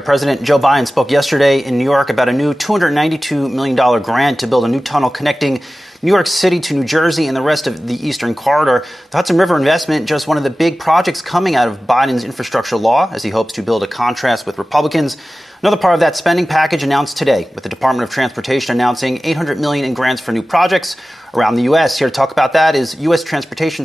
President Joe Biden spoke yesterday in New York about a new $292 million grant to build a new tunnel connecting New York City to New Jersey and the rest of the Eastern Corridor. The Hudson River investment, just one of the big projects coming out of Biden's infrastructure law, as he hopes to build a contrast with Republicans. Another part of that spending package announced today, with the Department of Transportation announcing 800 million in grants for new projects around the U.S. Here to talk about that is U.S. Transportation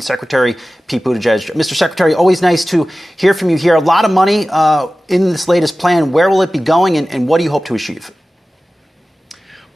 Secretary Pete Buttigieg. Mr. Secretary, always nice to hear from you here. A lot of money uh, in this latest plan. Where will it be going, and, and what do you hope to achieve?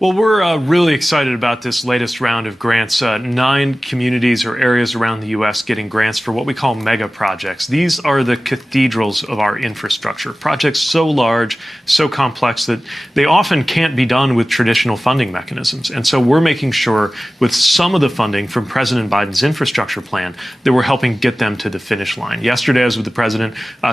Well, we're uh, really excited about this latest round of grants. Uh, nine communities or areas around the U.S. getting grants for what we call mega projects. These are the cathedrals of our infrastructure. Projects so large, so complex that they often can't be done with traditional funding mechanisms. And so we're making sure with some of the funding from President Biden's infrastructure plan that we're helping get them to the finish line. Yesterday, I was with the president uh,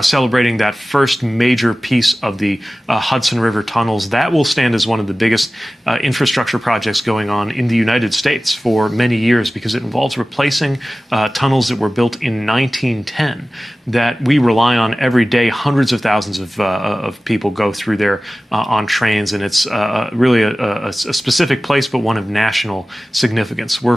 celebrating that first major piece of the uh, Hudson River tunnels. That will stand as one of the biggest uh, infrastructure projects going on in the United States for many years because it involves replacing uh, tunnels that were built in 1910 that we rely on every day. Hundreds of thousands of, uh, of people go through there uh, on trains, and it's uh, really a, a, a, specific place, but one of national significance. We're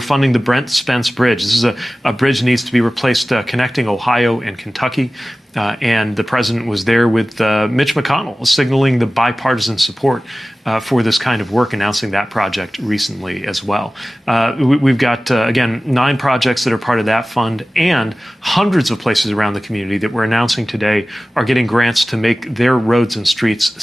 funding the Brent Spence Bridge. This is a, a bridge needs to be replaced connecting Ohio and Kentucky. Uh, and the president was there with uh, Mitch McConnell, signaling the bipartisan support uh, for this kind of work, announcing that project recently as well. Uh, we, have got, uh, again, nine projects that are part of that fund, and hundreds of places around the community that we're announcing today are getting grants to make their roads and streets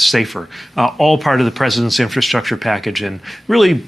safer. Uh, all part of the president's infrastructure package, and really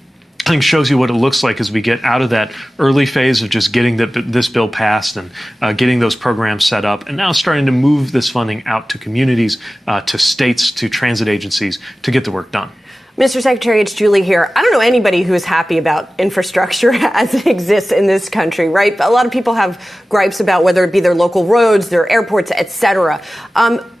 think shows you what it looks like as we get out of that early phase of just getting the, this bill passed and uh, getting those programs set up, and now starting to move this funding out to communities, uh, to states, to transit agencies to get the work done. Mr. Secretary, it's Julie here. I don't know anybody who is happy about infrastructure as it exists in this country, right? A lot of people have gripes about whether it be their local roads, their airports, et cetera. Um,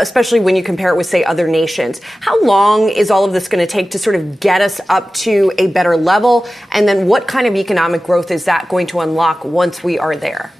especially when you compare it with, say, other nations. How long is all of this going to take to sort of get us up to a better level? And then what kind of economic growth is that going to unlock once we are there?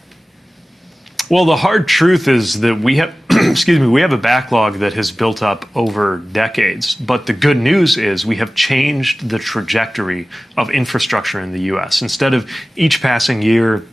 Well, the hard truth is that we have, excuse me, we have a backlog that has built up over decades. But the good news is we have changed the trajectory of infrastructure in the U.S. Instead of each passing year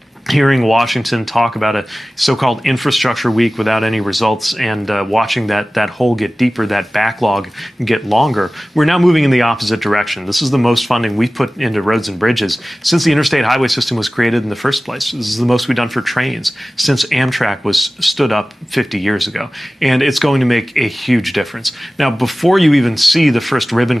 hearing Washington talk about a so-called infrastructure week without any results and uh, watching that that hole get deeper, that backlog get longer, we're now moving in the opposite direction. This is the most funding we've put into roads and bridges since the interstate highway system was created in the first place. This is the most we've done for trains since Amtrak was stood up 50 years ago, and it's going to make a huge difference. Now, before you even see the first ribbon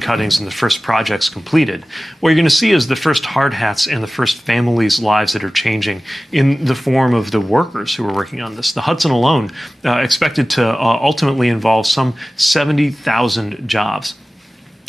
cuttings and the first projects completed, what you're going to see is the first hard hats and the first families' lives that are changing in the form of the workers who are working on this. The Hudson alone uh, expected to uh, ultimately involve some 70,000 jobs.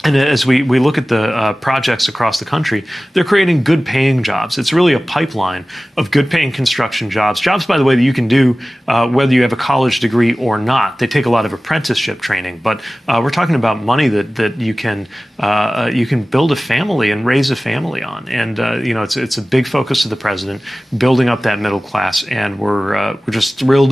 And as we, we look at the uh, projects across the country, they're creating good paying jobs. It's really a pipeline of good paying construction jobs. Jobs, by the way, that you can do uh, whether you have a college degree or not. They take a lot of apprenticeship training, but uh, we're talking about money that, that you can uh, uh, you can build a family and raise a family on. And uh, you know it's it's a big focus of the president building up that middle class, and we're we're just thrilled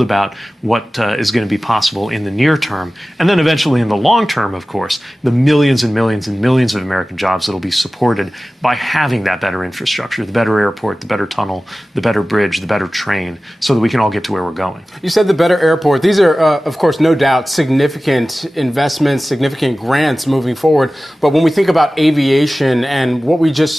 about what is going to be possible in the near term, and then eventually in the long term, of course, the millions and millions millions and millions of American jobs that will be supported by having that better infrastructure, the better airport, the better tunnel, the better bridge, the better train, so that we can all get to where we're going. You said the better airport. These are, uh, of course, no doubt significant investments, significant grants moving forward. But when we think about aviation and what we just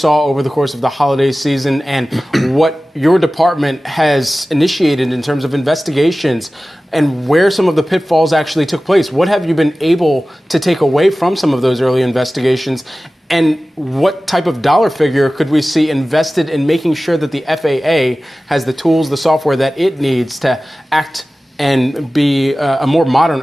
saw over the course of the holiday season and what your department has initiated in terms of investigations and where some of the pitfalls actually took place. What have you been able to take away from some of those early investigations? And what type of dollar figure could we see invested in making sure that the FAA has the tools, the software that it needs to act and be uh, a more modern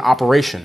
operation?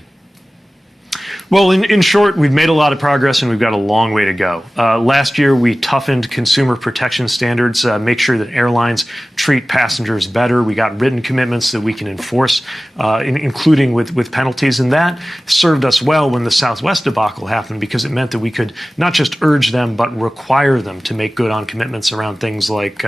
Well, in, short, we've made a lot of progress and we've got a long way to go. Uh, last year, we toughened consumer protection standards, uh, make sure that airlines treat passengers better. We got written commitments that we can enforce, uh, in, including with, with penalties. And that served us well when the Southwest debacle happened because it meant that we could not just urge them, but require them to make good on commitments around things like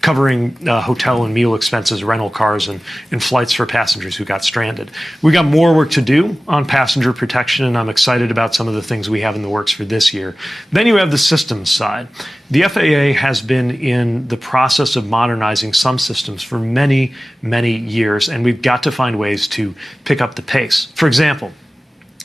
covering hotel and meal expenses, rental cars, and, and flights for passengers who got stranded. We got more work to do on passenger protection, and I'm excited about some of the things we have in the works for this year. Then you have the systems side. The FAA has been in the process of modernizing some systems for many, many years, and we've got to find ways to pick up the pace. For example,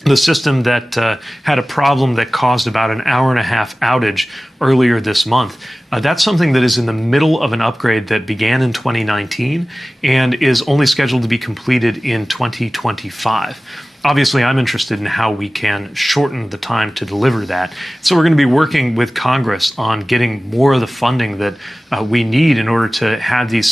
the system that uh, had a problem that caused about an hour and a half outage earlier this month. Uh, that's something that is in the middle of an upgrade that began in 2019 and is only scheduled to be completed in 2025 obviously I'm interested in how we can shorten the time to deliver that. So we're going to be working with Congress on getting more of the funding that uh, we need in order to have these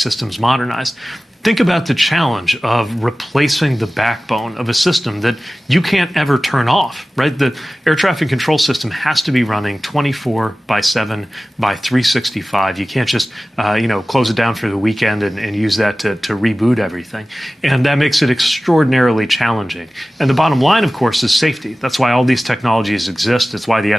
systems modernized. Think about the challenge of replacing the backbone of a system that you can't ever turn off, right? The air traffic control system has to be running 24 by 7 by 365. You can't just, uh, you know, close it down for the weekend and, and use that to, to reboot everything. And that makes it extraordinarily challenging. And the bottom line, of course, is safety. That's why all these technologies exist. It's why the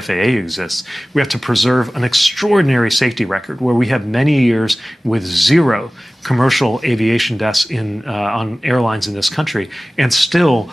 FAA exists. We have to preserve an extraordinary safety record where we have many years with zero commercial aviation deaths in uh, on airlines in this country, and still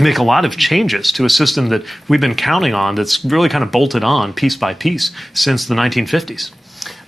make a lot of changes to a system that we've been counting on that's really kind of bolted on piece by piece since the 1950s.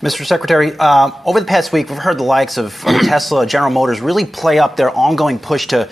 Mr. Secretary, uh, over the past week, we've heard the likes of Tesla, General Motors really play up their ongoing push to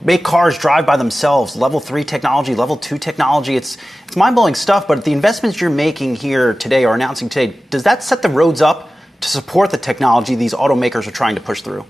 make cars drive by themselves, level three technology, level two technology. It's, it's mind blowing stuff, but the investments you're making here today or announcing today, does that set the roads up to support the technology these automakers are trying to push through?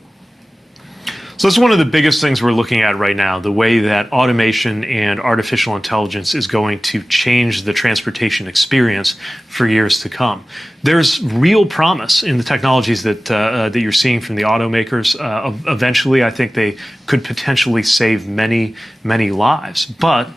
So that's one of the biggest things we're looking at right now, the way that automation and artificial intelligence is going to change the transportation experience for years to come. There's real promise in the technologies that uh, uh, that you're seeing from the automakers. Uh, eventually, I think they could potentially save many, many lives. But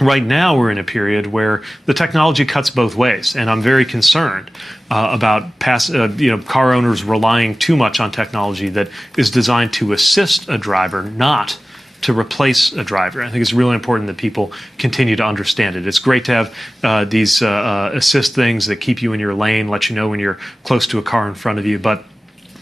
right now we're in a period where the technology cuts both ways, and I'm very concerned uh, about pass, uh, you know car owners relying too much on technology that is designed to assist a driver, not to replace a driver. I think it's really important that people continue to understand it. It's great to have uh, these uh, uh, assist things that keep you in your lane, let you know when you're close to a car in front of you, but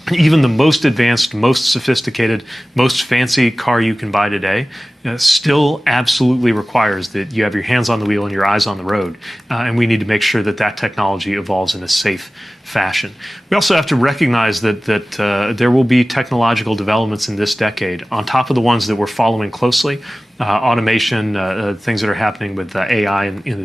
even the most advanced, most sophisticated, most fancy car you can buy today uh, still absolutely requires that you have your hands on the wheel and your eyes on the road. Uh, and we need to make sure that that technology evolves in a safe fashion. We also have to recognize that, that uh, there will be technological developments in this decade on top of the ones that we're following closely. Uh, automation, uh, uh, things that are happening with AI in, in, the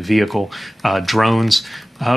vehicle, drones.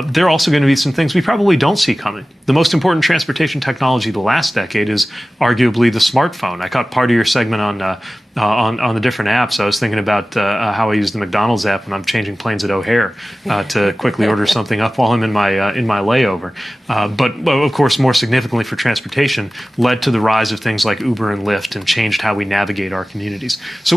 there are also going to be some things we probably don't see coming. The most important transportation technology the last decade is arguably the smartphone. I caught part of your segment on uh, on, on the different apps. I was thinking about uh, uh, how I use the McDonald's app when I'm changing planes at O'Hare uh, to quickly order something up while I'm in my uh, in my layover. Uh, but of course, more significantly for transportation, led to the rise of things like Uber and Lyft and changed how we navigate our communities. So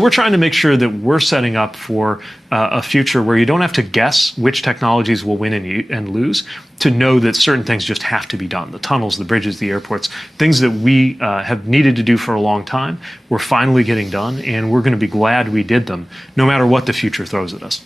we're trying to make sure that we're setting up for a future where you don't have to guess which technologies will win and, and lose to know that certain things just have to be done the tunnels, the bridges, the airports, things that we uh, have needed to do for a long time. We're finally getting done, and we're going to be glad we did them, no matter what the future throws at us.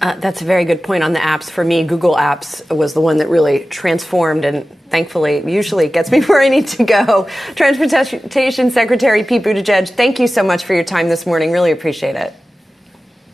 Uh, that's a very good point on the apps. For me, Google Maps was the one that really transformed and thankfully usually gets me where I need to go. Transportation Secretary Pete Buttigieg, thank you so much for your time this morning. Really appreciate it.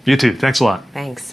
You too. Thanks a lot. Thanks.